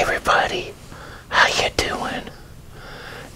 everybody, how you doing?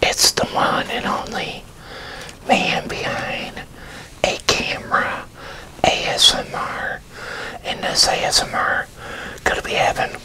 It's the one and only man behind a camera ASMR. And this ASMR, gonna be having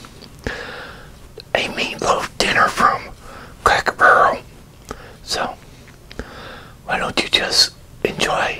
a meatloaf dinner from Cracker Barrel. So, why don't you just enjoy,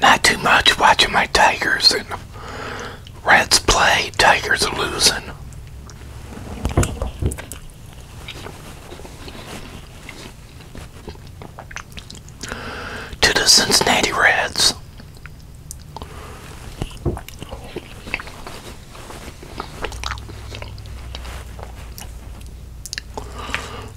Not too much watching my Tigers and Reds play. Tigers are losing.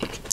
Okay.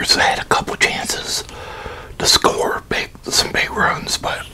Tigers had a couple chances to score big, some big runs, but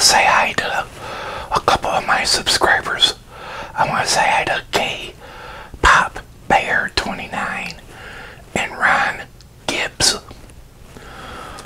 say hi to a couple of my subscribers. I want to say hi to K Pop Bear 29 and Ron Gibbs.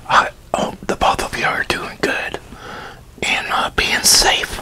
I hope the both of you are doing good and uh, being safe.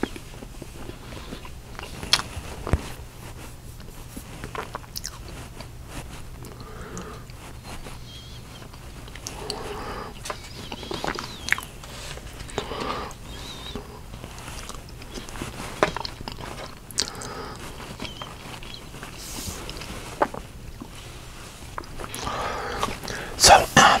So, um,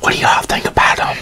what do y'all think about um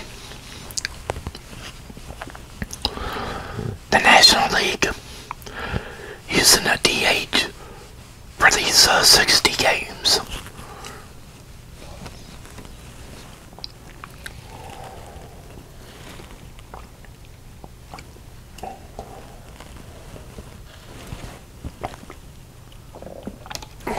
the National League using a DH for these uh, 60 games?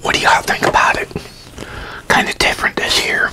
What do y'all think about it? Kind of different this year,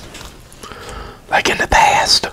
like in the past.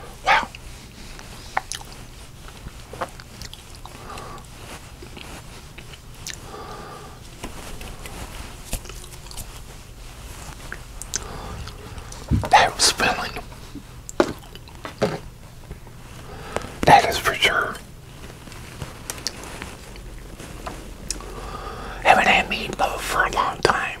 Meatloaf for a long time.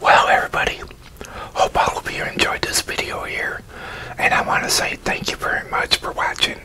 Well, everybody, hope all of you enjoyed this video here. And I want to say thank you very much for watching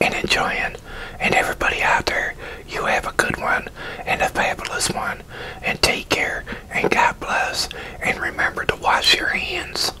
and enjoying. And everybody out there, you have a good one and a fabulous one. And take care and God bless. And remember to wash your hands.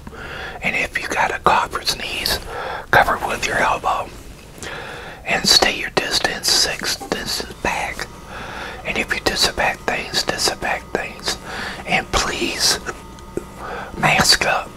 And if you got a cough or sneeze, cover with your elbow. And stay your distance six distance back. And if you disinfect things, disinfect things. And please, mask up.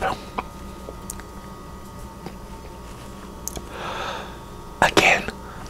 Again,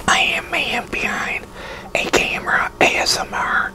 I am man behind a camera ASMR,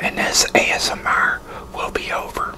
and this ASMR will be over.